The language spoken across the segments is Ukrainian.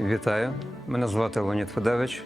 Вітаю, мене звати Леонід Федевич.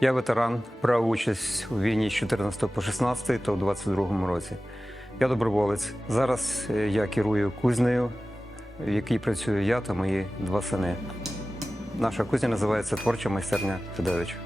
Я ветеран, брав участь у війні з 14 по 16 та у 22 році. Я доброволець. Зараз е, я керую кузнею, в якій працюю я та мої два сини. Наша кузня називається Творча майстерня Федевич.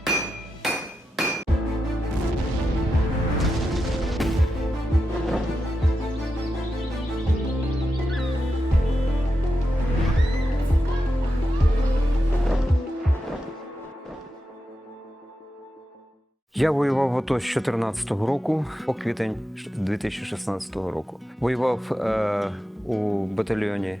Я воював в АТО з 2014 року по квітень 2016 року. Воював е, у батальйоні е,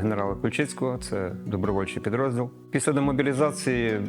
генерала Ключицького, це добровольчий підрозділ. Після демобілізації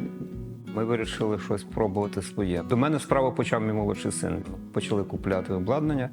ми вирішили щось пробувати своє. До мене справу почав мій молодший син. Почали купляти обладнання.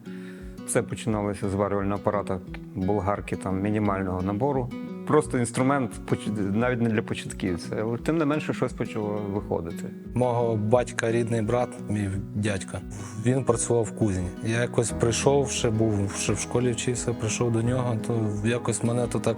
Все починалося з зварювального апарата болгарки там мінімального набору. Просто інструмент навіть не для початківця, тим не менше щось почало виходити. Мого батька рідний брат, мій дядька, він працював в кузні. Я якось прийшов, ще був ще в школі вчився, прийшов до нього, то якось мене то так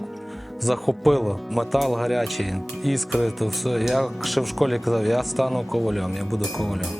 захопило. Метал гарячий, іскри, то все. Я ще в школі казав, я стану ковалем, я буду ковалем.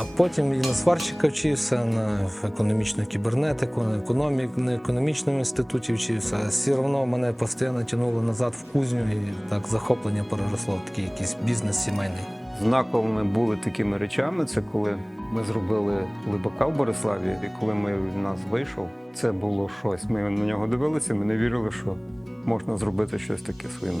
А потім і на сварщика вчився, на економічну кібернетику, на, економік, на економічному інституті вчився. Все одно мене постійно тягнуло назад в кузню, і так захоплення переросло в такий якийсь бізнес сімейний. Знаковими були такими речами. Це коли ми зробили Либака в Бориславі, і коли ми в нас вийшов, це було щось. Ми на нього дивилися, ми не вірили, що можна зробити щось таке своїми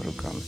руками.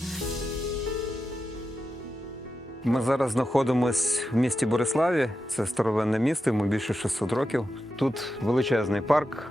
Ми зараз знаходимося в місті Бориславі. Це старовинне місто, йому більше 600 років. Тут величезний парк,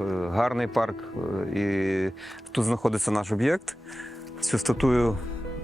е, гарний парк, е, і тут знаходиться наш об'єкт. Цю статую,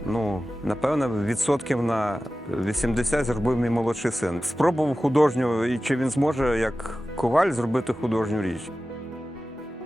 ну, напевно, відсотків на 80 зробив мій молодший син. Спробував художню, і чи він зможе, як коваль, зробити художню річ.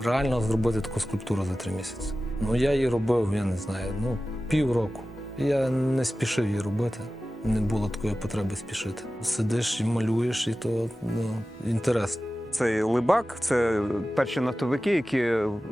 Реально зробити таку скульптуру за три місяці. Ну я її робив, я не знаю, ну півроку. Я не спішив її робити. Не було такої потреби спішити. Сидиш і малюєш, і то ну, інтерес. Цей либак це перші нафтовики, які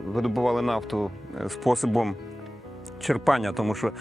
видобували нафту е, способом черпання, тому що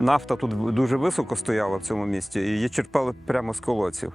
нафта тут дуже високо стояла в цьому місті, і її черпали прямо з колодців.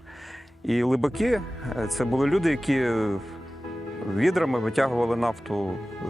І либаки е, це були люди, які відрами витягували нафту е,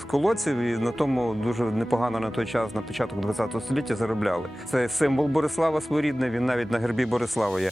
з колодців, і на тому дуже непогано на той час, на початок ХХ століття, заробляли. Це символ Борислава своєрідний, він навіть на гербі Борислава є.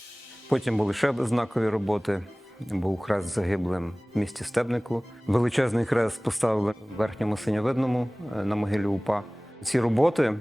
Потім були ще знакові роботи. Був хрест загиблим в місті Стебнику. Величезний хрест поставили в верхньому синьовидному е, на могилі УПА. Ці роботи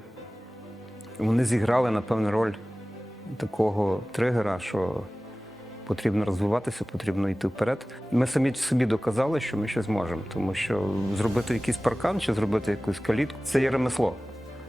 вони зіграли, напевно, роль такого тригера, що потрібно розвиватися, потрібно йти вперед. Ми самі собі доказали, що ми щось можемо, тому що зробити якийсь паркан чи зробити якусь калітку це є ремесло.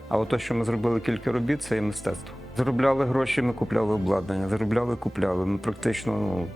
А от те, що ми зробили кілька робіт, це є мистецтво. Заробляли гроші, ми купляли обладнання, заробляли, купляли. Ми практично ну,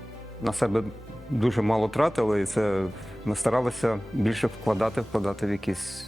на себе дуже мало тратили, і це ми старалися більше вкладати, вкладати в якісь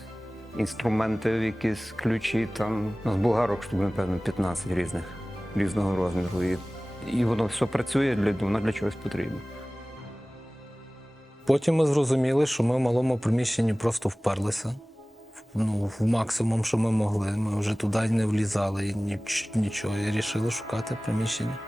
інструменти, в якісь ключі. Там нас болгарок, штук, напевно, 15 різних, різного розміру. І, і воно все працює, для, воно для чогось потрібно. Потім ми зрозуміли, що ми в малому приміщенні просто вперлися. Ну, в максимум, що ми могли. Ми вже туди не влізали і ніч- нічого. І рішили шукати приміщення.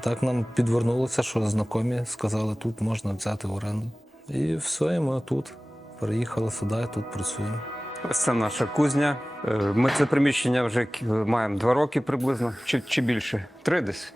Так нам підвернулося, що знайомі сказали, тут можна взяти в оренду. І все, і ми тут. Переїхали сюди, і тут працюємо. Ось це наша кузня. Е, Ми це приміщення вже маємо два роки приблизно, чи, чи більше. Три десь.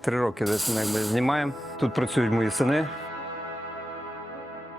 Три роки якби знімаємо. Тут працюють мої сини.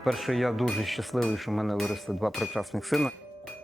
Перше, я дуже щасливий, що в мене виросли два прекрасних сина.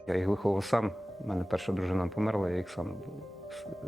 Я їх виховував сам. У мене перша дружина померла, я їх сам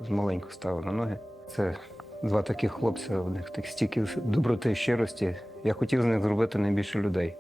з маленьку ставив на ноги. Це два таких хлопця, у них так стільки доброти і щирості. Я хотів з них зробити найбільше людей.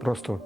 Просто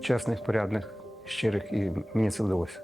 чесних, порядних, щирих, і мені це вдалося.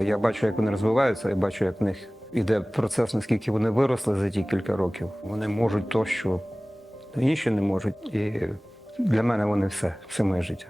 Я бачу, як вони розвиваються, я бачу, як в них іде процес, наскільки вони виросли за ті кілька років. Вони можуть то, що інші не можуть. І для мене вони все, все моє життя.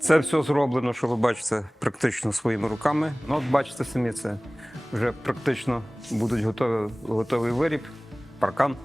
Це все зроблено, що ви бачите, практично своїми руками. Ну, от бачите самі, це вже практично будуть готові, готовий виріб, паркан.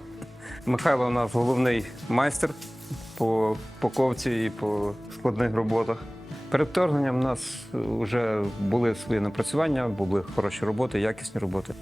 Михайло у нас головний майстер по, по ковці і по складних роботах. Перед вторгненням у нас вже були свої напрацювання, були хороші роботи, якісні роботи.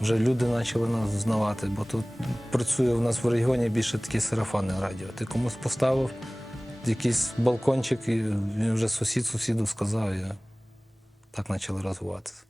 Вже люди почали нас знавати, бо тут працює в нас в регіоні більше такі сарафанне радіо. Ти комусь поставив якийсь балкончик, і він вже сусід сусіду сказав, і так почали розвиватися.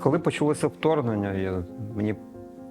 Коли почалося вторгнення, я, мені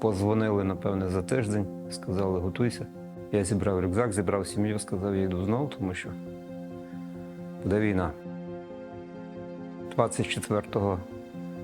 позвонили, напевне, за тиждень, сказали, готуйся. Я зібрав рюкзак, зібрав сім'ю, сказав, я йду знову, тому що буде війна. 24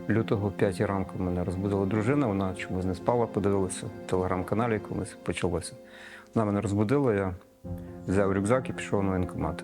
лютого, в 5 ранку, мене розбудила дружина, вона чомусь не спала, подивилася в телеграм-каналі, колись почалося. Вона мене розбудила, я взяв рюкзак і пішов на воєнкомат.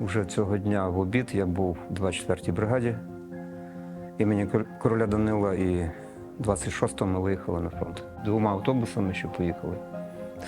Уже цього дня в обід я був в 24-й бригаді імені короля Данила і 26-го ми виїхали на фронт. Двома автобусами ще поїхали.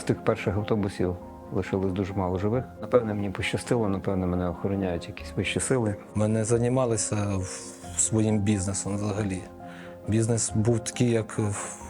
З тих перших автобусів лишилось дуже мало живих. Напевне, мені пощастило, напевне, мене охороняють якісь вищі сили. Ми не займалися своїм бізнесом взагалі. Бізнес був такий, як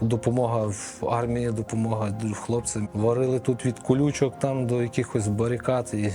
допомога в армії, допомога хлопцям. Варили тут від колючок там до якихось барикад і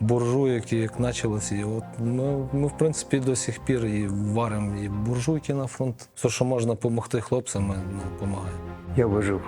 буржуйок, і як почалося. І от ми, ми, в принципі, до сих пір і варимо і буржуйки на фронт. Все, що можна допомогти хлопцям, ми ну, допомагаємо. Я вижив.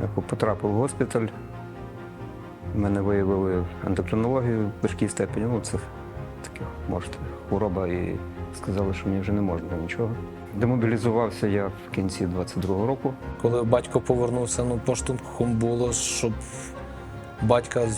Я потрапив в госпіталь. Мене виявили ендокринологію в важкій степені. Ну, це таке, можете, хвороба, і сказали, що мені вже не можна нічого. Демобілізувався я в кінці 22-го року. Коли батько повернувся, ну поштовхом було, щоб батька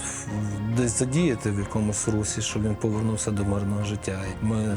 десь задіяти в якомусь русі, щоб він повернувся до мирного життя. Ми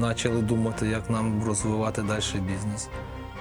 почали думати, як нам розвивати далі бізнес.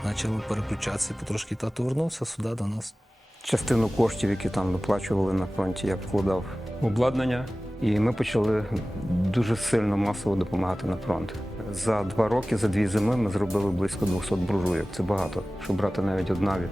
Почали переключатися потрошки. Тато вернувся сюди до нас. Частину коштів, які там виплачували на фронті, я вкладав обладнання. І ми почали дуже сильно масово допомагати на фронт. За два роки, за дві зими, ми зробили близько 200 буржуйок. Це багато. Щоб брати навіть одна від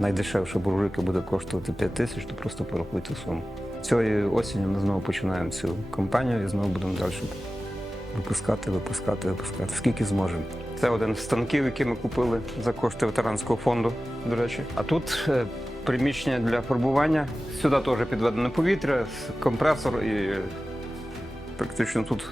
найдешевша буржуйка буде коштувати 5 тисяч, то просто порахуйте суму. Цієї осені ми знову починаємо цю кампанію і знову будемо далі випускати, випускати, випускати. Скільки зможемо. Це один з станків, який ми купили за кошти ветеранського фонду, до речі. А тут е, приміщення для фарбування. Сюди теж підведено повітря, компресор і е, практично тут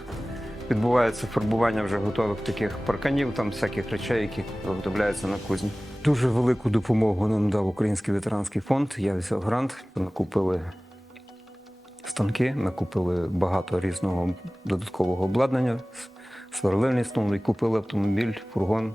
відбувається фарбування вже готових таких парканів, там всяких речей, які виготовляються на кузні. Дуже велику допомогу нам дав Український ветеранський фонд. Я взяв грант. Ми купили станки, ми купили багато різного додаткового обладнання, сверлильний стол, і купили автомобіль, фургон,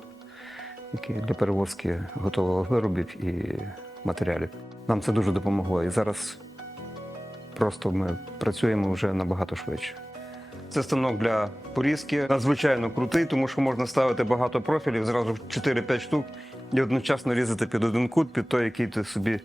який для перевозки готових виробів і матеріалів. Нам це дуже допомогло. І зараз просто ми працюємо вже набагато швидше. Це станок для порізки. Надзвичайно крутий, тому що можна ставити багато профілів, зразу 4-5 штук, і одночасно різати під один кут, під той, який ти собі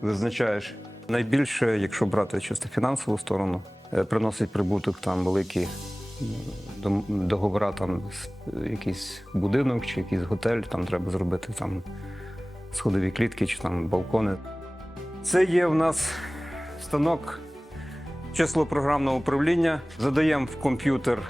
визначаєш. Найбільше, якщо брати чисто фінансову сторону, е, приносить прибуток там великі договора, там якийсь будинок чи якийсь готель, там треба зробити там сходові клітки чи там балкони. Це є в нас станок число програмного управління. Задаємо в комп'ютер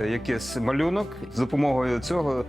е, якийсь малюнок. З допомогою цього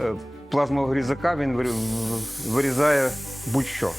е, плазмового різака він вирізає будь-що.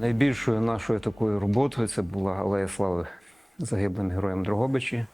Найбільшою нашою такою роботою це була Алея Слави загиблим героям Дрогобичі.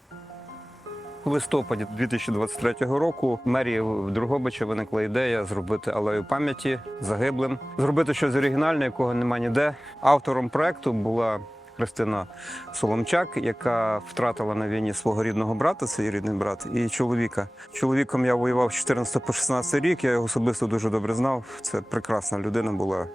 У листопаді 2023 року мерії в Дрогобича виникла ідея зробити алею пам'яті загиблим, зробити щось оригінальне, якого нема ніде. Автором проекту була Христина Соломчак, яка втратила на війні свого рідного брата, це її рідний брат, і чоловіка. Чоловіком я воював з 14 по 16 рік. Я його особисто дуже добре знав. Це прекрасна людина була,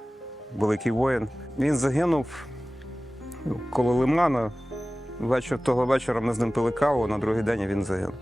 великий воїн. Він загинув коло Лимана. Вечір того вечора ми з ним пили каву, на другий день він загинув.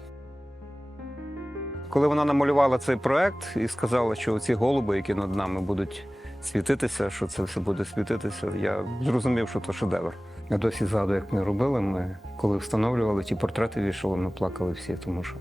Коли вона намалювала цей проект і сказала, що ці голуби, які над нами будуть світитися, що це все буде світитися, я зрозумів, що це шедевр. Я досі згадую, як ми робили. Ми коли встановлювали ті портрети, вішали, ми плакали всі, тому що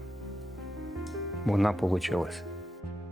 вона вийшла.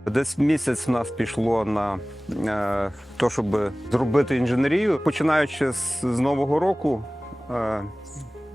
Десь місяць в нас пішло на е, те, щоб зробити інженерію. Починаючи з, з нового року, е,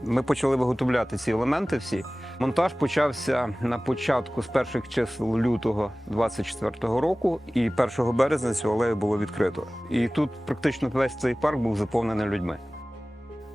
ми почали виготовляти ці елементи всі. Монтаж почався на початку з перших чисел лютого 24-го року, і 1 березня цю алею було відкрито. І тут практично весь цей парк був заповнений людьми.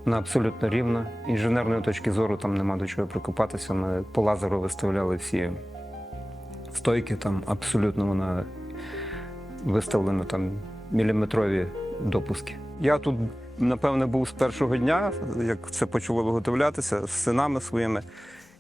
Вона абсолютно рівна. Інженерної точки зору там нема до чого прикопатися. Ми по лазеру виставляли всі стойки, там абсолютно вона виставлена там міліметрові допуски. Я тут, напевне, був з першого дня, як це почало виготовлятися з синами своїми.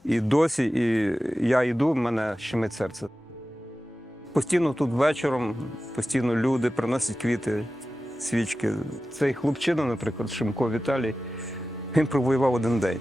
І досі, і я йду, в мене щемить серце. Постійно тут вечором, постійно люди приносять квіти, свічки. Цей хлопчина, наприклад, Шимко Віталій, він провоював один день.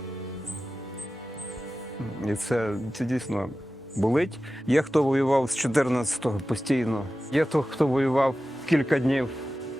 І це, це дійсно болить. Є хто воював з 14-го постійно, є хто, хто воював кілька днів,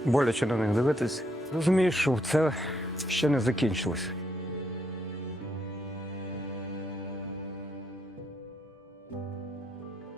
боляче на них дивитись. Розумієш, що це ще не закінчилося.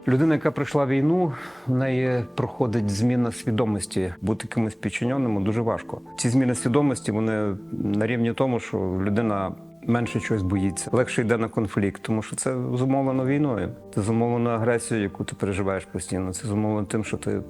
Людина, яка пройшла війну, в неї проходить зміна свідомості. Бути кимось підчиненим дуже важко. Ці зміни свідомості вони на рівні тому, що людина менше чогось боїться, легше йде на конфлікт, тому що це зумовлено війною. Це зумовлено агресією, яку ти переживаєш постійно. Це зумовлено тим, що ти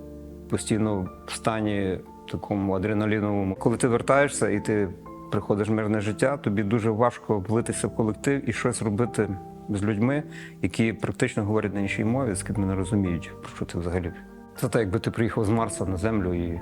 постійно в стані такому адреналіновому. Коли ти вертаєшся і ти приходиш в мирне життя, тобі дуже важко влитися в колектив і щось робити з людьми, які практично говорять на іншій мові, з ким не розуміють, про що ти взагалі. Це так, якби ти приїхав з Марса на землю і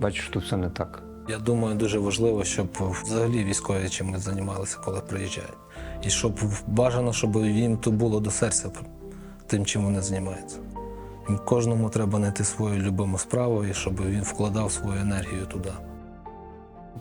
бачиш, що тут все не так. Я думаю, дуже важливо, щоб взагалі військові чимось займалися, коли приїжджають. І щоб бажано, щоб їм то було до серця тим, чим вони займаються. Кожному треба знайти свою любиму справу і щоб він вкладав свою енергію туди.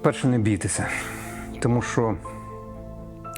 Перше, не бійтеся, тому що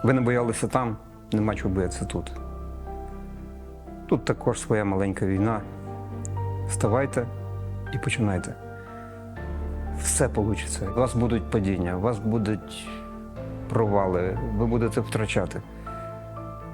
ви не боялися там, нема чого боятися тут. Тут також своя маленька війна. Вставайте і починайте. Все вийде. У вас будуть падіння, у вас будуть провали, ви будете втрачати.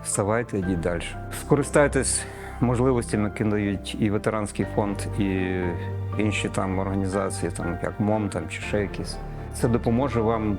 Вставайте, йдіть далі. Скористайтесь можливостями, які дають і ветеранський фонд, і інші там організації, там як МОМ там, чи ще якісь. Це допоможе вам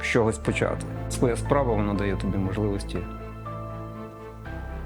з чогось почати. Своя справа вона дає тобі можливості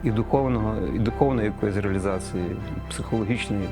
і духовного, і духовної якоїсь реалізації, і психологічної.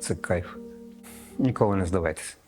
Це кайф. Ніколи не здавайтеся.